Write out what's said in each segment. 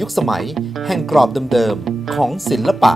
ยุคสมัยแห่งกรอบเดิมๆของศิลปะ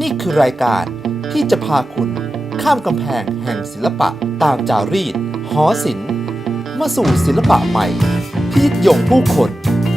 นี่คือรายการที่จะพาคุณข้ามกำแพงแห่งศิลปะตามจารีตหอศิลป์มาสู่ศิลปะใหม่ ที่ยึดโยงผู้คน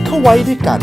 เข้าไว้ด้วยกัน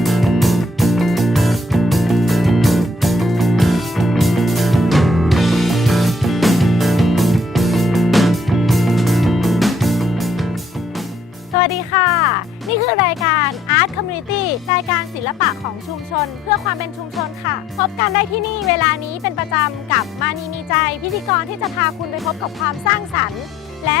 คือรายการ Art Community รายการศิลปะของชุมชน เพื่อความเป็นชุมชนค่ะ พบกันได้ที่นี่เวลานี้เป็นประจำกับมานีมีใจ พิธีกรที่จะพาคุณไปพบกับความสร้างสรรค์ และ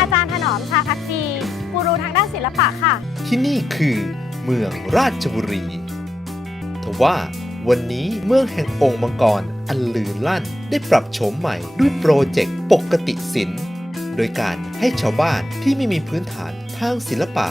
อาจารย์ถนอมชาพักดีกูรูทางด้านศิลปะค่ะ ที่นี่คือเมืองราชบุรีทว่าวันนี้เมืองแห่งองค์มังกรอันลือลั่นได้ปรับโฉมใหม่ด้วยโปรเจกต์ปกติศิลป์ โดยการให้ชาวบ้านที่ไม่มีพื้นฐานทางศิลปะ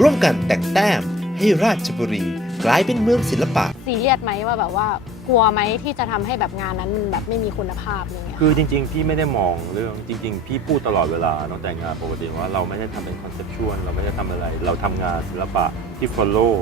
ร่วมกันแต่งแต้มให้ราชบุรีกลายเป็นเมืองศิลปะ ซีเรียสไหมว่าแบบว่ากลัวไหมที่จะทำให้แบบงานนั้นมันแบบไม่มีคุณภาพอะไรเงี้ยคือจริง ๆ พี่ไม่ได้มองเรื่องจริง ๆ พี่พูดตลอดเวลาตั้งแต่งานปกติว่าเราไม่ได้ทำเป็นคอนเซ็ปชวลเราไม่ได้ทำอะไร เราทำงานศิลปะที่ follow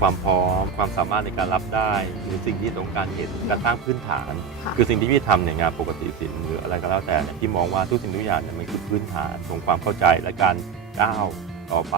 ความพร้อม ความสามารถในการรับได้หรือสิ่งที่ต้องการเห็นการสร้างพื้นฐาน ค่ะ คือสิ่งที่พี่ทำเนี่ยงานปกติศิลป์หรืออะไรก็แล้วแต่เนี่ยพี่มองว่าทุกสิ่งทุกอย่างเนี่ยมันคือพื้นฐานของความเข้าใจและการก้าวต่อไป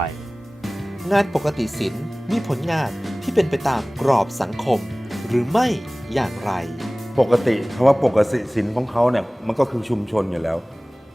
งานปกติศิลป์มีผลงานที่เป็นไปตามกรอบสังคม หรือไม่อย่างไร ปกติคำว่าปกติศิลป์ของเขาเนี่ยมันก็คือชุมชนอยู่แล้ว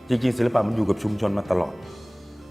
จริงๆ ศิลปะมันอยู่กับชุมชนมาตลอด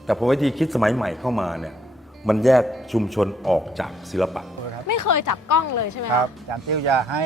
แต่พอวิธีคิดสมัยใหม่เข้ามาเนี่ย มันแยกชุมชนออกจากศิลปะไม่เคยจับกล้องเลยใช่ไหมคคะรับอาจารย์ติ้วจะให้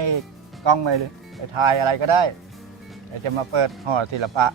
กล้องไปไปถ่ายอะไรก็ได้แต่จะมาเปิดหอศิลปะ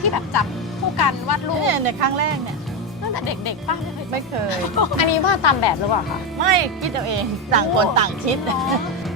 ที่แบบจับคู่กันวาดรูปเนี่ยในครั้งแรกเนี่ยตั้งแต่เด็กๆป้าไม่เคยไม่เคย อันนี้วาดตามแบบหรือเปล่าคะ ไม่คิดเอาเองต่างคนต่างคิด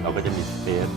เราก็จะมีสเปซ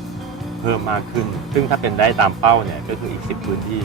เพิ่มมากขึ้น ซึ่งถ้าเป็นได้ตามเป้าเนี่ยก็คืออีก 10 พื้นที่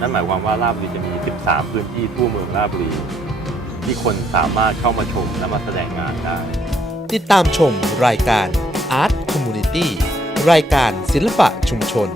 นั่นหมายความว่าราชบุรีจะมี 13 พื้นที่ทั่วเมืองราชบุรี ที่คนสามารถเข้ามาชมและมาแสดงงานได้ ติดตามชมรายการ Art Community รายการศิลปะชุมชน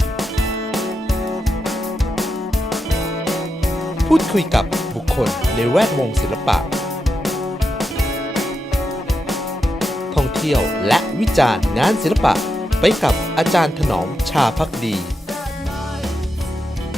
พูดคุยกับบุคคลในแวดวงศิลปะ ท่องเที่ยวและวิจารณ์งานศิลปะไปกับอาจารย์ถนอมชาพักดี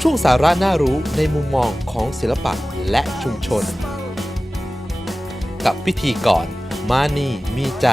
ช่วงสาระน่ารู้ในมุมมองของศิลปะและชุมชน กับพิธีกร มานีมีใจ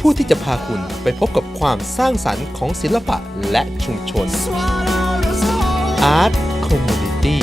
ผู้ที่จะพาคุณไปพบกับความสร้างสรรค์ของศิลปะและชุมชน Art Community